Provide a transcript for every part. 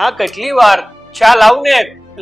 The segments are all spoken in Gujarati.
ના કેટલી વાર ચાલ આવ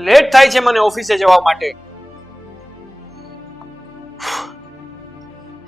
લેટ થાય છે મને ઓફિસે જવા માટે.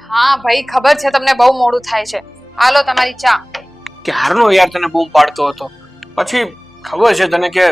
હા ભાઈ ખબર છે તમને બહુ મોડું થાય છે. હાલો તમારી ચા. ક્યારનો યાર તને બૂમ પાડતો હતો? પછી ખબર છે તને કે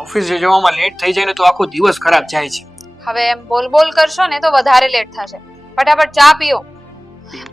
ઓફિસે જવામાં લેટ થઈ જાય ને તો આખો દિવસ ખરાબ જાય છે. હવે એમ બોલ બોલ કરશો ને તો વધારે લેટ થશે. ફટાફટ ચા પીઓ.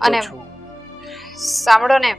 અને-. સાંભળો ને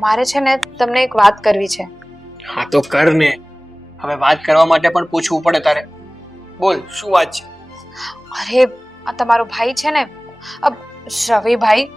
મારે છે ને તમને એક વાત કરવી છે. હા તો કર ને. હવે વાત કરવા માટે પણ પૂછવું પડે તારે. બોલ શું વાત છે? અરે આ તમારો ભાઈ છે ને? અબ શ્રવિભાઈ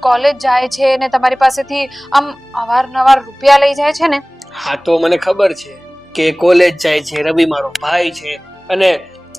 કોલેજ જાય છે ને તમારી પાસેથી આમ અવારનવાર રૂપિયા લઈ જાય છે ને? હા તો મને ખબર છે કે કોલેજ જાય છે રવિ મારો ભાઈ છે અને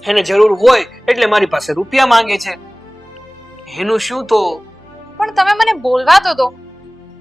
એને જરૂર હોય એટલે મારી પાસે રૂપિયા માંગે છે. એનું શું તો? પણ તમે મને બોલવા તો દો.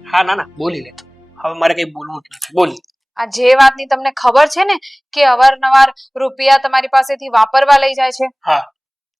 હા ના ના બોલી લેતો હવે મારે કઈ બોલવું જ નથી. બોલી. આ જે વાતની તમને ખબર છે ને કે અવારનવાર રૂપિયા તમારી પાસેથી વાપરવા લઈ જાય છે? હા.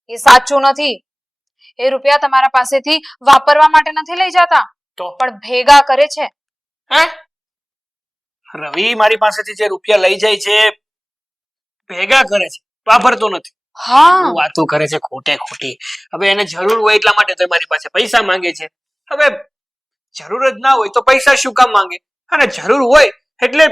એ સાચું નથી. એ રૂપિયા તમારા પાસેથી વાપરવા માટે નથી લઈ જતા? તો? પણ ભેગા કરે છે? હે? રવિ મારી પાસેથી જે રૂપિયા લઈ જાય છે ભેગા કરે છે વાપરતો નથી. હા. વાતો કરે છે ખોટે ખોટી. હવે એને જરૂર હોય એટલા માટે તો મારી પાસે પૈસા માંગે છે. હવે જરૂર જ ના હોય તો પૈસા શું કામ માંગે? અને જરૂર હોય એટલે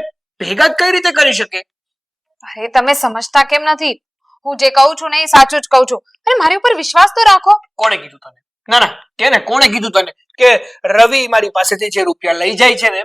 ભેગા જ કઈ રીતે કરી શકે? અરે તમે સમજતા કેમ નથી? હું જે કહું છું ને એ સાચું જ કહું છું. અરે મારી ઉપર વિશ્વાસ તો રાખો. કોણે કીધું તને? ના ના કે ને કોણે કીધું તને? કે રવિ મારી પાસેથી જે રૂપિયા લઈ જાય છે ને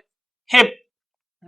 હે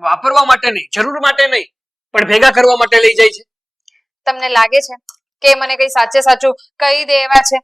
વાપરવા માટે નહીં જરૂર માટે નહીં પણ ભેગા કરવા માટે લઈ જાય છે. તમને લાગે છે કે મને કઈ સાચે સાચું કહી દે એવા છે?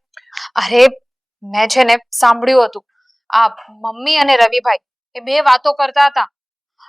અરે મેં છે ને સાંભળ્યું હતું. આ મમ્મી અને રવિભાઈ એ બે વાતો કરતા હતા.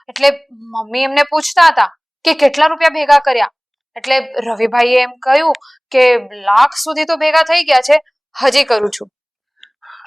એટલે મમ્મી એમને પૂછતા હતા કે કેટલા રૂપિયા ભેગા કર્યા. એટલે રવિભાઈએ એમ કહ્યું કે લાખ સુધી તો ભેગા થઈ ગયા છે હજી કરું છું.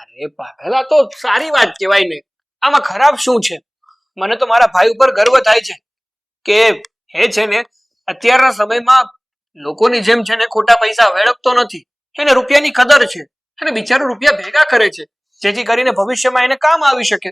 અરે પાગલા તો સારી વાત કહેવાય ને. આમાં ખરાબ શું છે? મને તો મારા ભાઈ ઉપર ગર્વ થાય છે કે એ છે ને અત્યારના સમયમાં લોકોની જેમ છે ને ખોટા પૈસા વેળકતો નથી. એને રૂપિયાની કદર છે. અને બિચારો રૂપિયા ભેગા કરે છે. જેથી કરીને ભવિષ્યમાં એને કામ આવી શકે.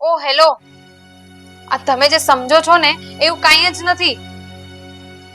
ઓ હેલો. આ તમે જે સમજો છો ને એવું કાંઈ જ નથી.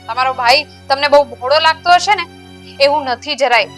તમારો ભાઈ તમને બહુ ભોળો લાગતો હશે ને એવું નથી જરાય.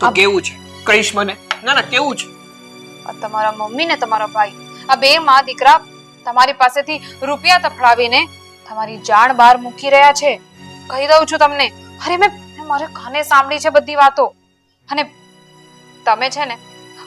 તો કેવું છે? કહીશ મને? ના ના કેવું છે? આ તમારા મમ્મી ને તમારા ભાઈ. આ બે માં દીકરા તમારી પાસેથી રૂપિયા તફડાવીને તમારી જાણ બહાર મૂકી રહ્યા છે. કહી દઉં છું તમને. અરે મેં મારે કાને સાંભળી છે બધી વાતો. અને તમે છે ને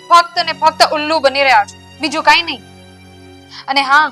ફક્ત ને ફક્ત ઉલ્લુ બની રહ્યા છો. બીજું કાંઈ નહીં. અને હા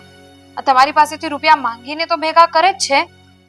તમારી પાસેથી રૂપિયા માંગીને તો ભેગા કરે જ છે.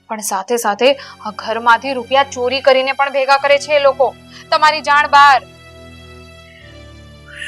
પણ સાથે સાથે આ ઘરમાંથી રૂપિયા ચોરી કરીને પણ ભેગા કરે છે એ લોકો. તમારી જાણ બહાર.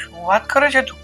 શું વાત કરે છે તું?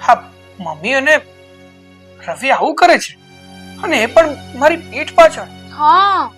હા મમ્મી અને રવિ આવું કરે છે. અને એ પણ મારી પીઠ પાછળ. હા.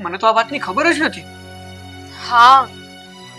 મને તો આ વાતની ખબર જ નથી. હા.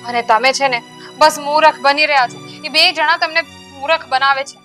અને તમે છે ને બસ મૂરખ બની રહ્યા છો. એ બે જણા તમને મૂરખ બનાવે છે.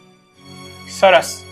સરસ.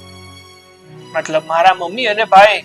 મતલબ મારા મમ્મી અને ભાઈ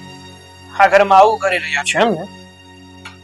આ ઘરમાં આવું કરી રહ્યા છે એમ ને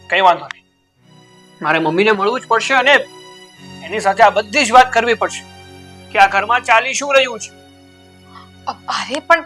કઈ વાંધો નહીં. મારે મમ્મીને મળવું જ પડશે અને એની સાથે આ બધી જ વાત કરવી પડશે કે આ ઘરમાં ચાલી શું રહ્યું છે. અરે, પણ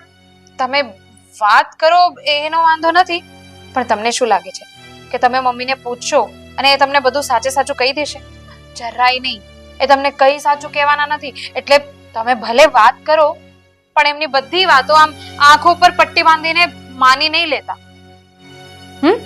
તમે વાત કરો એનો વાંધો નથી. પણ તમને શું લાગે છે? કે તમે મમ્મીને પૂછશો અને એ તમને બધું સાચે સાચું કહી દેશે? જરાય નહીં. એ તમને કઈ સાચું કહેવાના નથી. એટલે તમે ભલે વાત કરો પણ એમની બધી વાતો આમ આંખો પર પટ્ટી બાંધીને માની નહીં લેતા. હમ?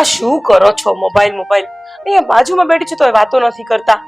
આ શું કરો છો મોબાઈલ મોબાઈલ? અહીંયા બાજુમાં બેઠી છું તો વાતો નથી કરતા.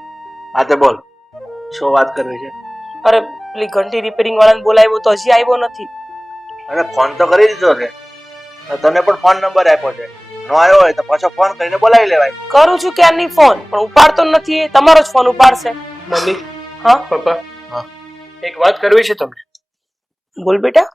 હા તે બોલ. શું વાત કરવી છે? અરે પેલી ઘંટી રિપેરિંગ વાળાને બોલાવ્યો તો હજી આવ્યો નથી. અરે ફોન તો કરી દીધો છે. તને પણ ફોન નંબર આપ્યો છે. નો આવ્યો હોય તો પાછો ફોન કરીને બોલાવી લેવાય. કરું છું ક્યારની ફોન પણ ઉપાડતો નથી તમારો જ ફોન ઉપાડશે. મમ્મી. હા? પપ્પા. હા. એક વાત કરવી છે તમને. બોલ બેટા.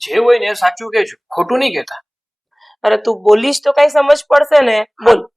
જે હોય ને એ સાચું કહેજો. ખોટું નહીં કહેતા. અરે તું બોલીશ તો કઈ સમજ પડશે ને. બોલ.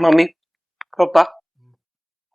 મમ્મી. પપ્પા.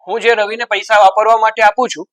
હું જે રવિને પૈસા વાપરવા માટે આપું છું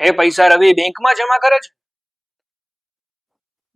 હે પૈસા રવિ બેંકમાં જમા કરે છે?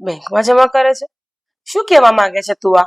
બેંકમાં જમા કરે છે? શું કહેવા માંગે છે તું આ?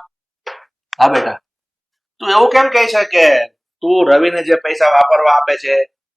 હા બેટા. તું એવું કેમ કહે છે કે તું રવિને જે પૈસા વાપરવા આપે છે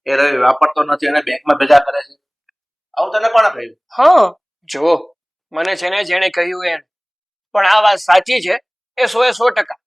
એ રવિ વાપરતો નથી અને બેંકમાં ભેગા કરે છે? આવું તને કોણે કહ્યું? હા. જો મને છે ને જેણે કહ્યું એમ. પણ આ વાત સાચી છે એ સો એ સો ટકા.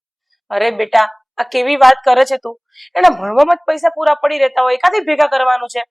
અરે બેટા આ કેવી વાત કરે છે તું? એના ભણવામાં જ પૈસા પૂરા પડી રહેતા હોય એકાથી ભેગા કરવાનું છે?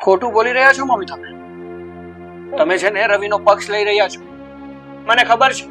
ખોટું બોલી રહ્યા છો મમ્મી તમે? તમે છે ને રવિનો પક્ષ લઈ રહ્યા છો. મને ખબર છે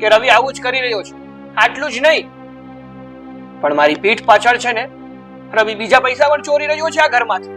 કે રવિ આવું જ કરી રહ્યો છે. આટલું જ નહીં. પણ મારી પીઠ પાછળ છે ને રવિ બીજા પૈસા પણ ચોરી રહ્યો છે આ ઘરમાંથી.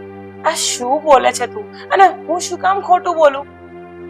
આ શું બોલે છે તું? અને હું શું કામ ખોટું બોલું?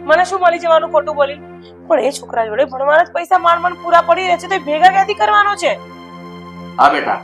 મને શું મળી જવાનું ખોટું બોલી? પણ એ છોકરા જોડે ભણવાના જ પૈસા માંડ માંડ પૂરા પડી રહે છે તો ભેગા ક્યાંથી કરવાનો છે? હા બેટા.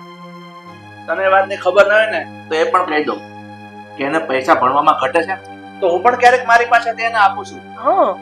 તને વાતની ખબર ન હોય ને તો એ પણ કહી દઉં. કે એને પૈસા ભણવામાં ઘટે છે? તો હું પણ ક્યારેક મારી પાસે તેને આપું છું. હા.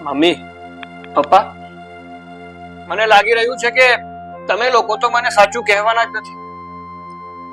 મમ્મી પપ્પા મને લાગી રહ્યું છે કે તમે લોકો તો મને સાચું કહેવાના જ નથી.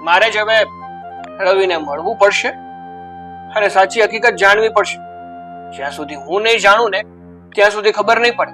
મારે જ હવે રવિને મળવું પડશે અને સાચી હકીકત જાણવી પડશે. જ્યાં સુધી હું નહીં જાણું ને ત્યાં સુધી ખબર નહીં પડે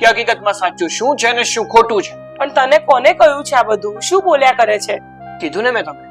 કે હકીકતમાં સાચું શું છે ને શું ખોટું છે. પણ તને કોને કહ્યું છે આ બધું? શું બોલ્યા કરે છે? કીધું ને મેં તમને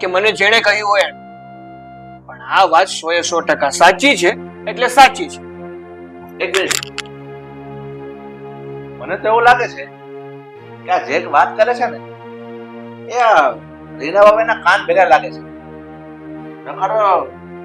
કે મને જેણે કહ્યું હોય. પણ આ વાત સો એ સો ટકા સાચી છે એટલે સાચી છે. એક મિનિટ મને તો એવું લાગે છે કે આ જે વાત કરે છે ને એ આ રીના બાબાના કાન ભેગા લાગે છે. નકર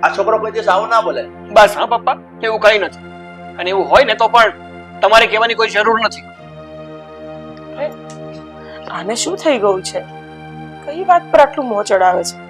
આ છોકરો કોઈ દિવસ આવું ના બોલે. બસ હા પપ્પા એવું કઈ નથી. અને એવું હોય ને તો પણ તમારે કહેવાની કોઈ જરૂર નથી. આને શું થઈ ગયું છે? કઈ વાત પર આટલું મોં ચડાવે છે?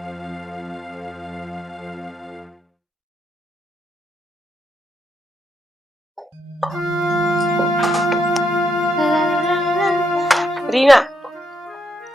રીના.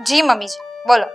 જી મમ્મીજી બોલો.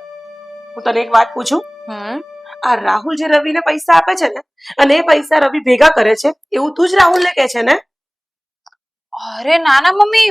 હું તને એક વાત પૂછું? હમ. આ રાહુલ જે રવિને પૈસા આપે છે ને અને એ પૈસા રવિ ભેગા કરે છે એવું તું જ રાહુલને કહે છે ને? અરે ના ના મમ્મી.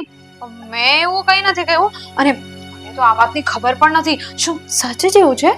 મેં એવું કઈ નથી કહ્યું. અને મને તો આ વાતની ખબર પણ નથી. શું સાચે જ એવું છે?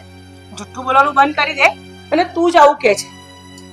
જુઠ્ઠું બોલવાનું બંધ કરી દે અને તું જ આવું કહે છે.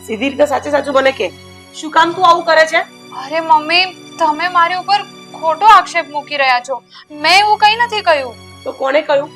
સીધી રીતે સાચે સાચું મને કે શું કામ તું આવું કરે છે? અરે મમ્મી તમે મારી ઉપર ખોટો આક્ષેપ મૂકી રહ્યા છો. મેં એવું કઈ નથી કહ્યું. તો કોણે કહ્યું?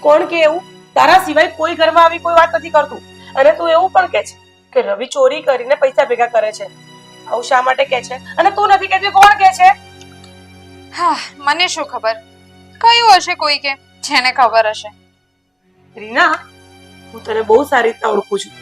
કોણ કે એવું? તારા સિવાય કોઈ ઘરમાં આવી કોઈ વાત નથી કરતું. અને તું એવું પણ કહે છે કે રવિ ચોરી કરીને પૈસા ભેગા કરે છે. આવું શા માટે કહે છે? અને તું નથી કહેતી કોણ કહે છે? હા મને શું ખબર? કયું હશે કોઈ કે જેને ખબર હશે? રીના હું તને બહુ સારી રીતના ઓળખું છું.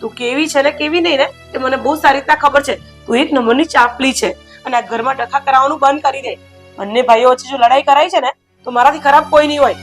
તું કેવી છે ને કેવી નહીં ને એ મને બહુ સારી રીતના ખબર છે. તું એક નંબરની ચાંપલી છે અને આ ઘરમાં ડખા કરાવવાનું બંધ કરી દે. બંને ભાઈઓ વચ્ચે જો લડાઈ કરાઈ છે ને તો મારાથી ખરાબ કોઈ નહીં હોય.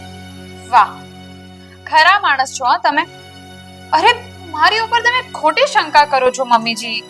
વાહ. ખરા માણસ છો તમે. અરે મારી ઉપર તમે ખોટી શંકા કરો છો મમ્મીજી.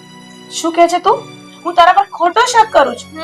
શું કહે છે તું? હું તારા પર ખોટો શક કરું છું.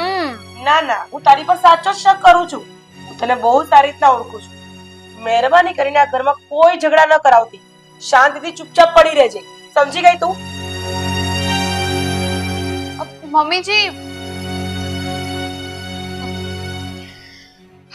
ના ના હું તારી પર સાચો શક કરું છું. હું તને બહુ સારી રીતના ઓળખું છું. મહેરબાની કરીને આ ઘરમાં કોઈ ઝઘડા ન કરાવતી. શાંતિથી ચૂપચાપ પડી રહેજે. સમજી ગઈ તું? મમ્મીજી.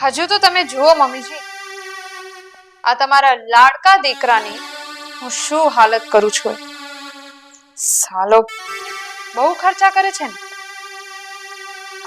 હજુ તો તમે જુઓ મમ્મીજી. આ તમારા લાડકા દીકરાની હું શું હાલત કરું છું. સાલો, બહુ ખર્ચા કરે છે ને.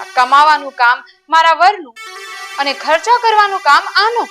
આ કમાવાનું કામ મારા વરનું અને ખર્ચા કરવાનું કામ આનું.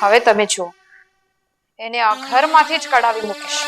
હવે તમે જુઓ. એને આ ઘરમાંથી જ કઢાવી મૂકીશ.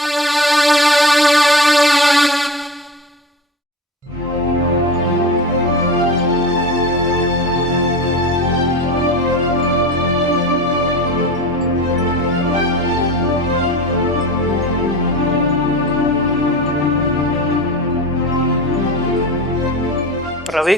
રવિ?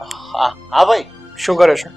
હા હા ભાઈ. શું કરે છે?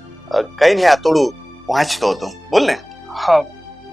કઈ નહીં આ થોડું વાંચતો હતો. બોલ ને. હા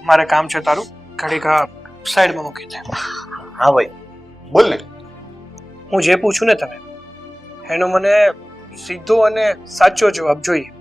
મારે કામ છે તારું. ઘડીક આ સાઈડમાં મૂકી દે. હા ભાઈ. બોલ ને. હું જે પૂછું ને તમે એનો મને સીધો અને સાચો જવાબ જોઈએ.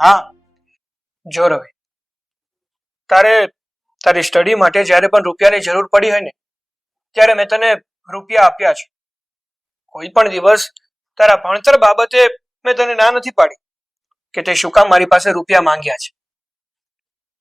હા. જો રવિ તારે તારી સ્ટડી માટે જ્યારે પણ રૂપિયાની જરૂર પડી હોય ને ત્યારે મેં તને રૂપિયા આપ્યા છે. કોઈ પણ દિવસ તારા ભણતર બાબતે મેં તને ના નથી પાડી કે તે શું કામ મારી પાસે રૂપિયા માંગ્યા છે.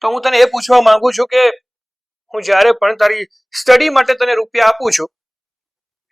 તો હું તને એ પૂછવા માંગુ છું કે હું જ્યારે પણ તારી સ્ટડી માટે તને રૂપિયા આપું છું,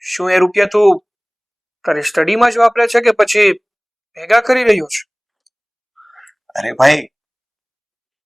શું એ રૂપિયા તું તારી સ્ટડીમાં જ વાપરે છે કે પછી ભેગા કરી રહ્યો છે? અરે ભાઈ,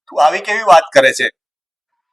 તું આવી કેવી વાત કરે છે?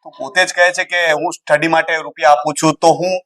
તું પોતે જ કહે છે કે હું સ્ટડી માટે રૂપિયા આપું છું તો હું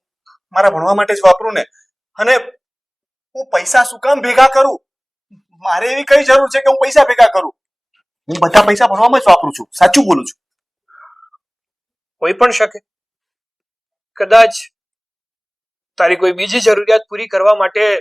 મારા ભણવા માટે જ વાપરું ને? અને હું પૈસા શું કામ ભેગા કરું? મારે એવી કઈ જરૂર છે કે હું પૈસા ભેગા કરું? હું બધા પૈસા ભણવામાં જ વાપરું છું. સાચું બોલું છું. કોઈ પણ શકે. કદાચ તારી કોઈ બીજી જરૂરિયાત પૂરી કરવા માટે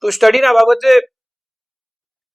તું સ્ટડીના બાબતે,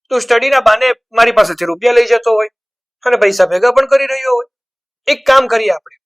તું સ્ટડીના બાને મારી પાસેથી રૂપિયા લઈ જતો હોય અને પૈસા ભેગા પણ કરી રહ્યો હોય. એક કામ કરીએ આપણે.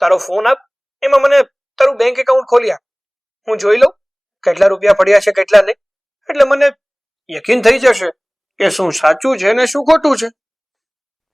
તારો ફોન આપ. એમાં મને તારું બેંક એકાઉન્ટ ખોલી આપ. હું જોઈ લઉં. કેટલા રૂપિયા પડ્યા છે, કેટલા નહીં? એટલે મને યકીન થઈ જશે કે શું સાચું છે ને શું ખોટું છે.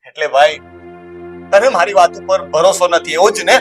એટલે ભાઈ, તને મારી વાત ઉપર ભરોસો નથી, એવો જ ને?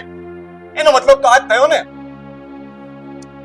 એનો મતલબ તો આ થયો ને?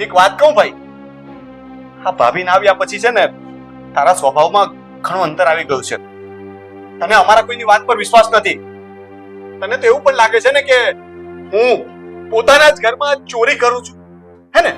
એક વાત કહું ભાઈ, આ ભાભીને આવ્યા પછી છે ને, તારા સ્વભાવમાં ઘણું અંતર આવી ગયું છે. તને અમારા કોઈની વાત પર વિશ્વાસ નથી. તને તો એવું પણ લાગે છે ને કે હું પોતાના જ ઘરમાં ચોરી કરું છું. હે ને?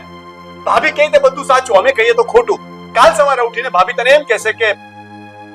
ભાભી કહે તે બધું સાચું અમે કહીએ તો ખોટું. કાલ સવારે ઉઠીને ભાભી તને એમ કહેશે કે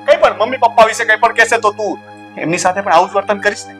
કઈ પણ મમ્મી પપ્પા વિશે કઈ પણ કહેશે તો તું એમની સાથે પણ આવું જ વર્તન કરીશ ને?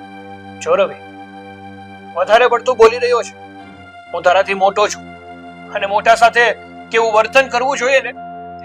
જો રવિ વધારે પડતું બોલી રહ્યો છે. હું તારાથી મોટો છું અને મોટા સાથે કેવું વર્તન કરવું જોઈએ ને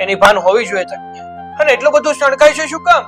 એની ભાન હોવી જોઈએ તને. અને એટલું બધું શણકાય છે શું કામ?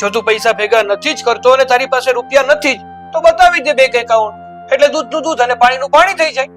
જો તું પૈસા ભેગા નથી જ કરતો અને તારી પાસે રૂપિયા નથી જ તો બતાવી દે બેંક એકાઉન્ટ એટલે દૂધનું દૂધ અને પાણીનું પાણી થઈ જાય.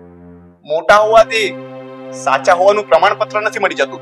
મોટા હોવાથી સાચા હોવાનું પ્રમાણપત્ર નથી મળી જતું.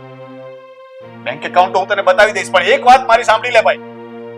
બેંક એકાઉન્ટ હું તને બતાવી દઈશ પણ એક વાત મારી સાંભળી લે ભાઈ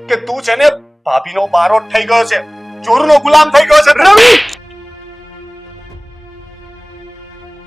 કે તું છે ને ભાભીનો બારોટ થઈ ગયો છે ચોરનો ગુલામ થઈ ગયો છે. રવિ!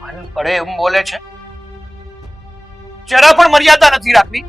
મન પડે એમ બોલે છે. જરા પણ મર્યાદા નથી રાખવી.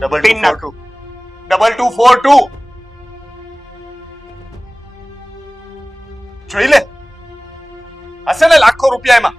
Double two four two double two four two જોઈ લે. હશે ને લાખો રૂપિયા એમાં.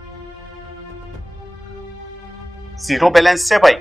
ઝીરો બેલેન્સ છે ભાઈ.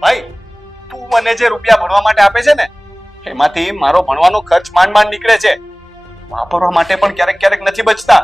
ભાઈ, તું મને જે રૂપિયા ભણવા માટે આપે છે ને, એમાંથી મારો ભણવાનો ખર્ચ માંડ માંડ નીકળે છે. વાપરવા માટે પણ ક્યારેક ક્યારેક નથી બચતા.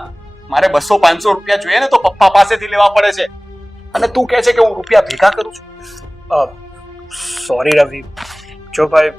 મારે બસો પાંચસો રૂપિયા જોઈએ ને તો પપ્પા પાસેથી લેવા પડે છે. અને તું કહે છે કે હું રૂપિયા ભેગા કરું છું. સોરી રવિ. જો ભાઈ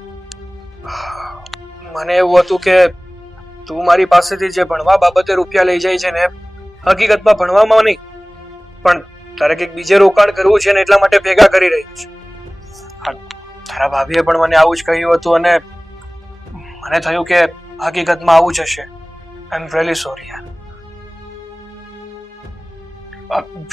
મને એવું હતું કે તું મારી પાસેથી જે ભણવા બાબતે રૂપિયા લઈ જાય છે ને, હકીકતમાં ભણવામાં નહીં. પણ તારે કંઈક બીજે રોકાણ કરવું છે ને એટલા માટે ભેગા કરી રહ્યું છે. તારા ભાભીએ પણ મને આવું જ કહ્યું હતું અને મને થયું કે હકીકતમાં આવું જ હશે. આઈ એમ રેલી સોરી યાર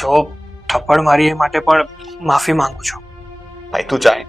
જો થપ્પડ મારી એ માટે પણ માફી માંગુ છું. ભાઈ, તું જાય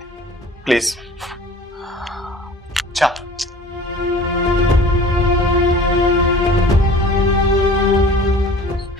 પ્લીઝ જા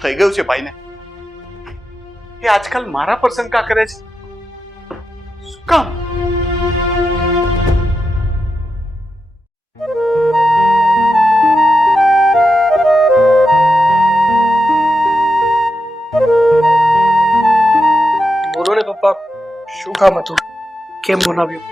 થઈ ગયું છે ભાઈને. એ આજકાલ મારા પર શંકા કરે છે. શું કામ? બોલો ને પપ્પા શું કામ હતું? કેમ બોલાવ્યું?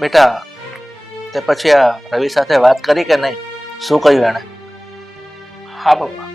બેટા તે પછી આ રવિ સાથે વાત કરી કે નહીં? શું કહ્યું એણે? હા પપ્પા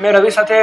મેં રવિ સાથે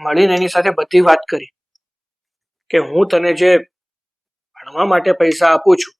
મળીને એની સાથે બધી વાત કરી કે હું તને જે ભણવા માટે પૈસા આપું છું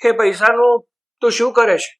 એ પૈસાનું તું શું કરે છે?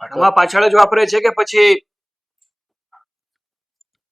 ભણવા પાછળ જ વાપરે છે કે પછી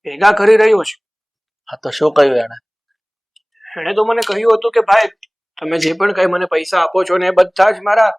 ભેગા કરી રહ્યો છે? હા તો શું કહ્યું એણે? એણે તો મને કહ્યું હતું કે ભાઈ તમે જે પણ કઈ મને પૈસા આપો છો ને એ બધા જ મારા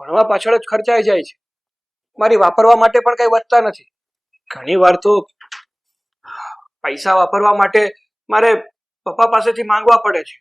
ભણવા પાછળ જ ખર્ચાઈ જાય છે. મારી વાપરવા માટે પણ કઈ વધતા નથી. ઘણી વાર તો પૈસા વાપરવા માટે મારે પપ્પા પાસેથી માંગવા પડે છે.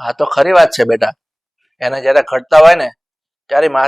હા તો ખરી વાત છે બેટા. એને જ્યારે ઘટતા હોય ને ત્યારે મા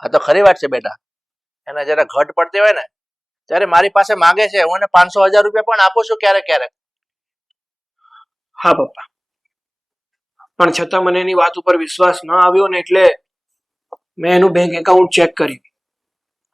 હા તો ખરી વાત છે બેટા. એને જ્યારે ઘટ પડતી હોય ને ત્યારે મારી પાસે માંગે છે. હું એને પાંચસો હજાર રૂપિયા પણ આપું છું ક્યારેક ક્યારેક. હા પપ્પા. પણ છતાં મને એની વાત ઉપર વિશ્વાસ ન આવ્યો ને એટલે મેં એનું બેંક એકાઉન્ટ ચેક કર્યું.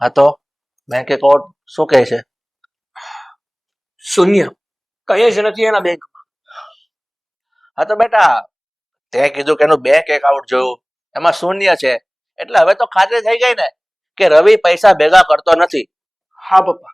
હા તો? બેંક એકાઉન્ટ શું કહે છે? શૂન્ય. કઈ જ નથી એના બેંક હા તો બેટા તે કીધું કે એનું બેંક એકાઉન્ટ જોયું. એમાં શૂન્ય છે. એટલે હવે તો ખાતરી થઈ ગઈ ને કે રવિ પૈસા ભેગા કરતો નથી. હા પપ્પા.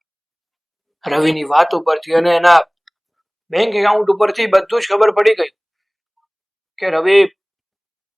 રવિની વાત ઉપરથી અને એના બેંક એકાઉન્ટ ઉપરથી બધું જ ખબર પડી ગયું કે રવિ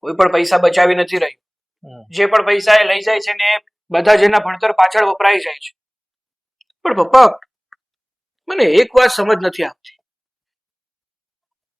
કોઈ પણ પૈસા બચાવી નથી રહ્યું. જે પણ પૈસા એ લઈ જાય છે ને એ બધા જેના ભણતર પાછળ વપરાઈ જાય છે. પણ પપ્પા, મને એક વાત સમજ નથી આવતી.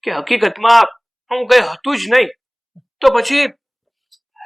કે હકીકતમાં હું કઈ હતું જ નહીં, તો પછી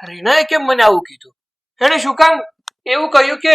રીનાએ કેમ મને આવું કીધું? એને શું કામ એવું કહ્યું કે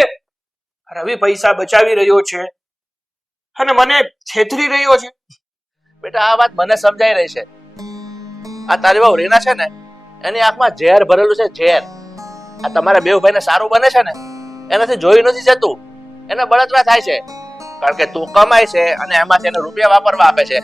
રવિ પૈસા બચાવી રહ્યો છે અને મને છેતરી રહ્યો છે? બેટા, આ વાત મને સમજાઈ રહી છે. આ તારી બહુ રીના છે ને, એની આંખમાં ઝેર ભરેલું છે, ઝેર. આ તમારા બેવ ભાઈને સારું બને છે ને, એનાથી જોઈ નથી જતું. એને બળતરા થાય છે. કારણ કે તું કમાય છે અને એમાંથી એને રૂપિયા વાપરવા આપે છે.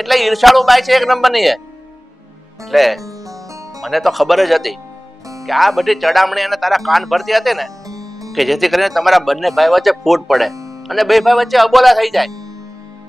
એટલે ઈર્ષાળુ બાય છે એક નંબરની એટલે મને તો ખબર જ હતી કે આ બધી ચડામણી અને તારા કાન ભરતી હતી ને, કે જેથી કરીને તમારા બંને ભાઈ વચ્ચે ફૂટ પડે અને બે ભાઈ વચ્ચે અબોલા થઈ જાય.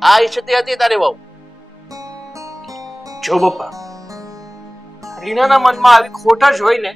આ ઈચ્છતી હતી તારી બહુ જો પપ્પા, રીનાના મનમાં આવી ખોટા જ હોય ને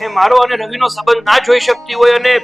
એ મારો અને રવિનો સંબંધ ના જોઈ શકતી હોય અને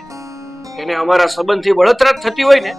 એને અમારા સંબંધથી બળતરા થતી હોય ને,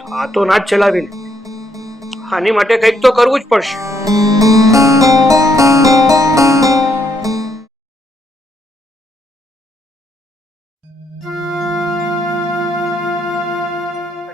તો આ તો ના જ ચલાવીને. આની માટે કંઈક તો કરવું જ પડશે.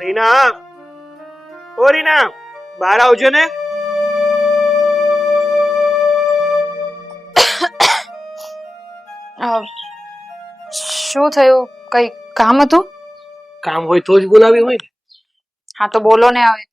રીના, ઓ રીના, બહાર આવજો ને. શું થયું? કઈ કામ હતું? કામ હોય તો જ બોલાવી હોય ને. હા તો બોલો ને હવે.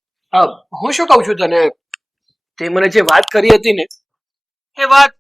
હું શું કહું છું તને? તે મને જે વાત કરી હતી ને એ વાત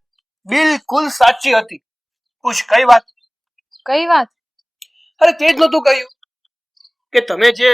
બિલકુલ સાચી હતી. પૂછ કઈ વાત? કઈ વાત? અરે તે જ નતું કહ્યું કે તમે જે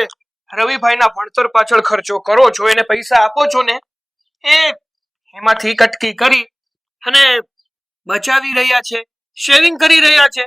રવિભાઈના ભણતર પાછળ ખર્ચો કરો છો એને પૈસા આપો છો ને એ એમાંથી કટકી કરી અને બચાવી રહ્યા છે. શેવિંગ કરી રહ્યા છે.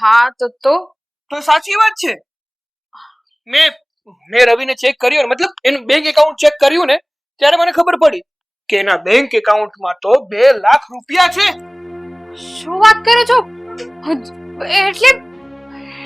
હા તો તો? તો સાચી વાત છે. મેં મેં રવિને ચેક કર્યો મતલબ એનું બેંક એકાઉન્ટ ચેક કર્યું ને ત્યારે મને ખબર પડી કે એના બેંક એકાઉન્ટમાં તો બે લાખ રૂપિયા છે. શું વાત કરો છો? એટલે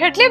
એટલે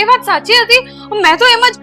એ- વાત સાચી હતી? મેં તો એમ જ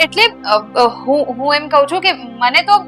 એટલે હું હું એમ કહું છું કે મને તો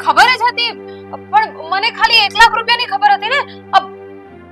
ખબર જ હતી. પણ મને ખાલી એક લાખ રૂપિયાની ખબર હતી ને.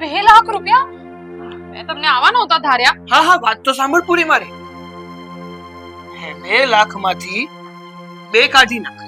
બે લાખ રૂપિયા? મેં તમને આવા નહોતા ધાર્યા. હા હા વાત તો સાંભળ પૂરી મારી. હે, બે લાખમાંથી બે કાઢી નાખ.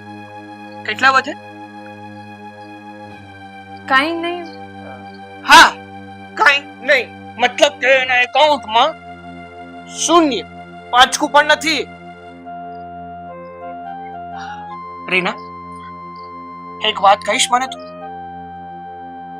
કેટલા વધે? કાઈ નહીં. હા કઈ નહીં. મતલબ કે એના એકાઉન્ટમાં શૂન્ય. પાંચકું પણ નથી. રીના એક વાત કહીશ મને તું?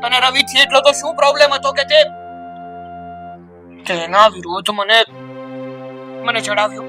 તને રવિ એટલો તો શું પ્રોબ્લેમ હતો કે તે? તેના વિરોધ મને મને ચડાવ્યો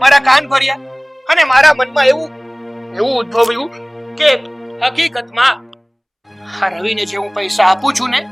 મારા કાન ભર્યા અને મારા મનમાં એવું એવું ઉદ્ભવ્યું કે હકીકતમાં આ રવિને જે હું પૈસા આપું છું ને,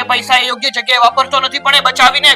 એ પૈસા યોગ્ય જગ્યાએ વાપરતો નથી, પણ એ બચાવીને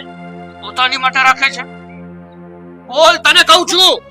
પોતાની માટે રાખે છે. બોલ, તને કહું છું.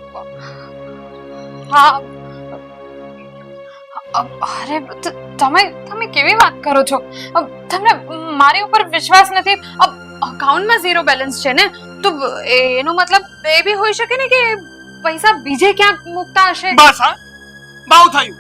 હા. અરે તમે તમે કેવી વાત કરો છો? તમને મારી ઉપર વિશ્વાસ નથી? અકાઉન્ટમાં ઝીરો બેલેન્સ છે ને? તો એનો મતલબ એ બી હોઈ શકે ને કે પૈસા બીજે ક્યાંક મૂકતા હશે? બસ હા. બહુ થયું.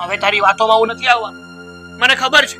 હવે તારી વાતોમાં હું નથી આવવા. મને ખબર છે.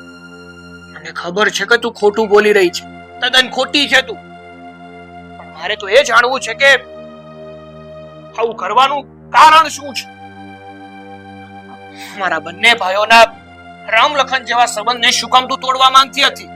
મને ખબર છે કે તું ખોટું બોલી રહી છે. તદ્દન ખોટી છે તું. મારે તો એ જાણવું છે કે આવું કરવાનું કારણ શું છે? મારા બંને ભાઈઓના રામ લખન જેવા સંબંધને શું કામ તું તોડવા માંગતી હતી.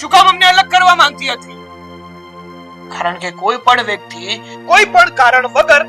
શું કામ અમને અલગ કરવા માંગતી હતી. કારણ કે કોઈ પણ વ્યક્તિ, કોઈ પણ કારણ વગર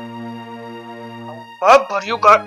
પાપ ભર્યું કર,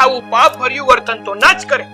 આવું પાપ ભર્યું વર્તન તો ના જ કરે.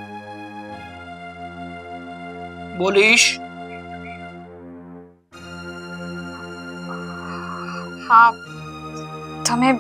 બોલીશ? હા. તમે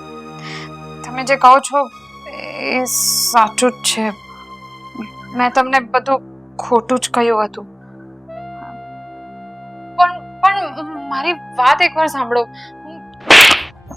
તમે જે કહો છો એ સાચું જ છે. મેં તમને બધું ખોટું જ કહ્યું હતું. પણ પણ મારી વાત એકવાર સાંભળો.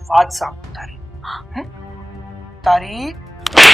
વાત સાંભળ તારી. તારી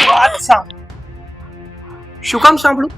વાત સાંભળ. શું કામ સાંભળું?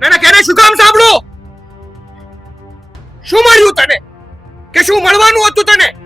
ના ના કેને શું કામ સાંભળું? શું મળ્યું તને? કે શું મળવાનું હતું તને?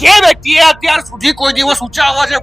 જે વ્યક્તિએ અત્યાર સુધી કોઈ દિવસ ઊંચા અવાજે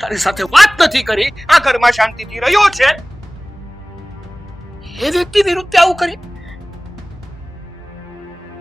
તારી સાથે વાત નથી કરી, આ ઘરમાં શાંતિથી રહ્યો છે? એ વ્યક્તિ વિરુદ્ધ આવું કરી?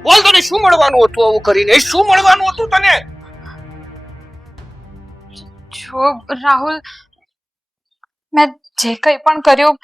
બોલ તને શું મળવાનું હતું આવું કરીને? શું મળવાનું હતું તને? જો, રાહુલ, મેં જે કંઈ પણ કર્યું,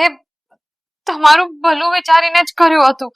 એ તમારું ભલું વિચારીને જ કર્યું હતું.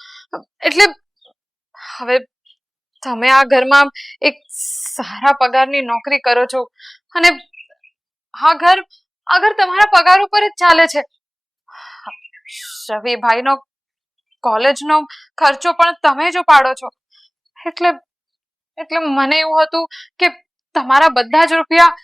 એટલે હવે તમે આ ઘરમાં એક સારા પગારની નોકરી કરો છો. અને આ ઘર આ ઘર તમારા પગાર ઉપર જ ચાલે છે. રવિભાઈનો કોલેજનો ખર્ચો પણ તમે જ પાડો છો. એટલે એટલે મને એવું હતું કે તમારા બધા જ રૂપિયા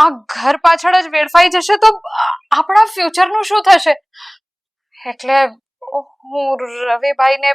આ- ઘર પાછળ જ વેડફાઈ જશે તો આપણા ફ્યુચરનું શું થશે? એટલે હું રવિભાઈને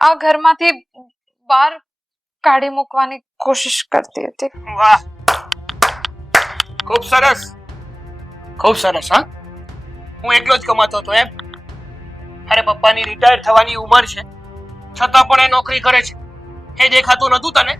આ ઘરમાંથી બહાર કાઢી મૂકવાની કોશિશ કરતી હતી. વાહ. ખૂબ સરસ. ખૂબ સરસ, હા? હું એકલો જ કમાતો હતો એમ. અરે પપ્પાની રિટાયર થવાની ઉંમર છે. છતાં પણ એ નોકરી કરે છે. એ દેખાતું નતું તને?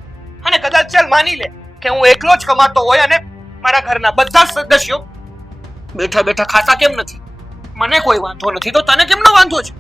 અને કદાચ ચાલ માની લે કે હું એકલો જ કમાતો હોય અને મારા ઘરના બધા સદસ્યો બેઠા બેઠા ખાતા કેમ નથી? મને કોઈ વાંધો નથી. તો તને કેમનો વાંધો છે?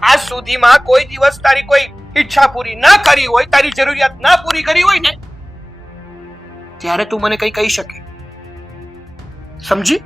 આજ સુધીમાં કોઈ દિવસ તારી કોઈ ઈચ્છા પૂરી ના કરી હોય, તારી જરૂરિયાત ના પૂરી કરી હોય ને, ત્યારે તું મને કઈ કહી શકે. સમજી?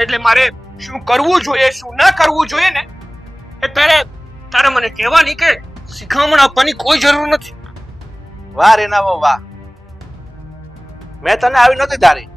એટલે મારે શું કરવું જોઈએ, શું ના કરવું જોઈએ ને, એ તારે તારે મને કહેવાની કે શિખામણ આપવાની કોઈ જરૂર નથી. વાહ રેનાવો વાહ. મેં તને આવી નથી ધારી.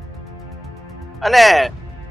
અને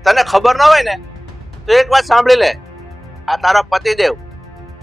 તને ખબર ન હોય ને, તો એક વાત સાંભળી લે. આ તારા પતિદેવ,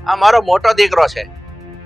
આ મારો મોટો દીકરો છે.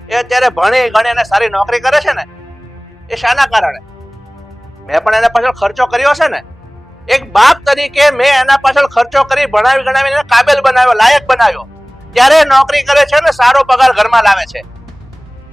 એ અત્યારે ભણે, ગણે અને સારી નોકરી કરે છે ને, એ શાના કારણે. મેં પણ એના પાછળ ખર્ચો કર્યો છે ને, એક બાપ તરીકે મેં એના પાછળ ખર્ચો કરી ભણાવી, ગણાવીને કાબેલ બનાવ્યો, લાયક બનાવ્યો. ત્યારે નોકરી કરે છે ને, સારો પગાર ઘરમાં લાવે છે.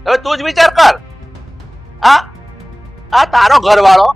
હવે તું જ વિચાર કર. આ આ તારો ઘરવાળો,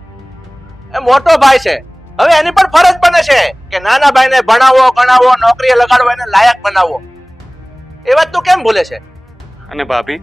એ મોટો ભાઈ છે. હવે એની પણ ફરજ બને છે કે નાના ભાઈને ભણાવો, ગણાવો, નોકરીએ લગાડવો, એને લાયક બનાવવો. એ વાત તું કેમ ભૂલે છે? અને ભાભી,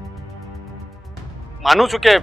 માનું છું કે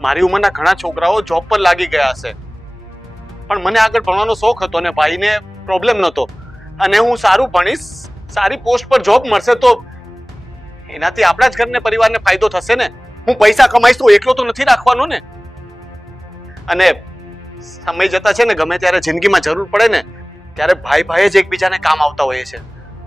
મારી ઉંમરના ઘણા છોકરાઓ જોબ પર લાગી ગયા હશે. પણ મને આગળ ભણવાનો શોખ હતો અને ભાઈને પ્રોબ્લેમ નહોતો. અને હું સારું ભણીશ, સારી પોસ્ટ પર જોબ મળશે તો એનાથી આપણા જ ઘરને પરિવારને ફાયદો થશે ને? હું પૈસા કમાઈશ તો એકલો તો નથી રાખવાનો ને? અને સમય જતા છે ને, ગમે ત્યારે જિંદગીમાં જરૂર પડે ને, ત્યારે ભાઈ ભાઈ જ એકબીજાને કામ આવતા હોઈએ છે.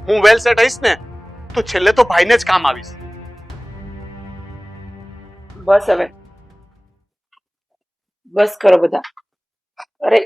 હું વેલ સેટ હઈશ ને, તો છેલ્લે તો ભાઈને જ કામ આવીશ. બસ હવે. બસ કરો બધા. અરે,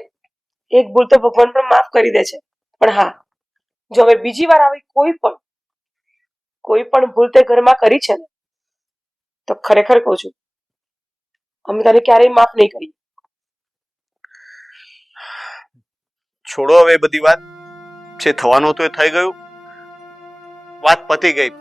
એક ભૂલ તો ભગવાન પણ માફ કરી દે છે. પણ હા, જો હવે બીજી વાર આવી કોઈ પણ કોઈ પણ ભૂલ તે ઘરમાં કરી છે ને, તો ખરેખર કહું છું, અમે તને ક્યારેય માફ નહીં કરી છોડો હવે બધી વાત. જે થવાનું હતું એ થઈ ગયું. વાત પતી ગઈ.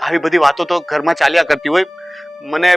આવી બધી વાતો તો ઘરમાં ચાલ્યા કરતી હોય. મને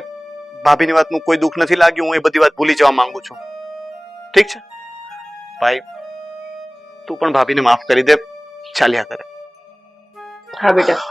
ભાભીની વાતનું કોઈ દુઃખ નથી લાગ્યું હું એ બધી વાત ભૂલી જવા માંગુ છું. ઠીક છે? ભાઈ તું પણ ભાભીને માફ કરી દે ચાલ્યા કરે. હા બેટા.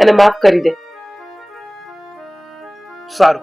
એને માફ કરી દે. સારું.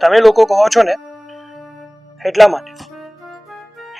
તમે લોકો કહો છો ને એટલા માટે.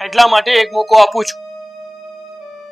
એટલા માટે એક મોકો આપું છું.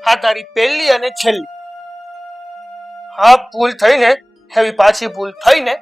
હા તારી પહેલી અને છેલ્લી. હા ભૂલ થઈને એવી પાછી ભૂલ થઈને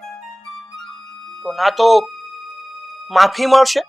તો ના તો માફી મળશે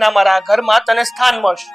ના મારા ઘરમાં તને સ્થાન મળશે.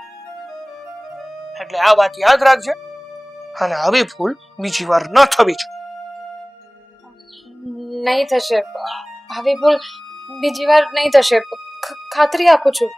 એટલે આ વાત યાદ રાખજે અને આવી ભૂલ બીજી વાર ન થવી જોઈએ. નહીં થશે. આવી ભૂલ બીજી વાર નહીં થશે. ખાતરી આપું છું.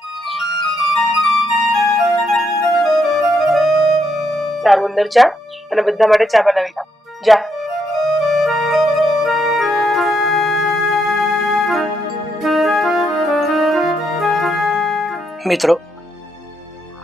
તારું અંદર જા અને બધા માટે ચા બનાવી લાવ જા. મિત્રો,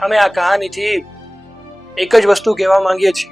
અમે આ કહાનીથી એક જ વસ્તુ કહેવા માંગીએ છીએ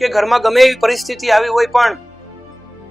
કે ઘરમાં ગમે એવી પરિસ્થિતિ આવી હોય પણ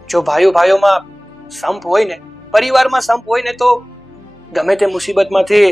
જો ભાઈઓ ભાઈઓમાં સંપ હોય ને, પરિવારમાં સંપ હોય ને તો ગમે તે મુસીબતમાંથી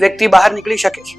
વ્યક્તિ બહાર નીકળી શકે છે.